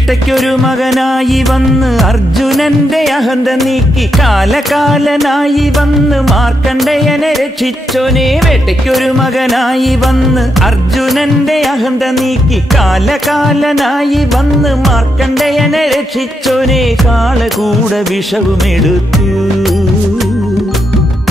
വേട്ടയ്ക്കൊരു മകനായി വന്ന് അർജുനന്റെ അഹന്ത നീക്കി കാലകാലനായി വന്ന് മാർക്കണ്ഡയനെ രക്ഷിച്ചോനെ. വേട്ടയ്ക്കൊരു മകനായി വന്ന് അർജുനന്റെ അഹന്ത നീക്കി കാലകാലനായി വന്ന് മാർക്കണ്ഡയനെ രക്ഷിച്ചോനെ. കാളകൂട വിഷവുമെടുത്തു.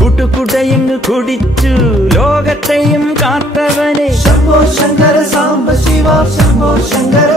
കുട്ടുകുടയും കുടിച്ചു. ലോകത്തെയും കാത്തവനെ. ശംഭോ ശങ്കര സാംബ ശിവ ശംഭോ ശങ്കര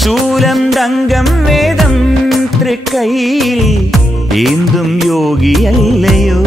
ശൂലം ദംഗം വേദം തൃക്കൈയിൽ ഏന്തും യോഗിയല്ലയോ?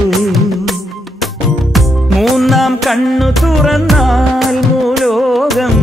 മൂന്നാം കണ്ണു തുറന്നാൽ മൂലോകം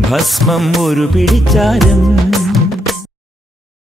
ഭസ്മം ഒരു പിടിച്ചാരം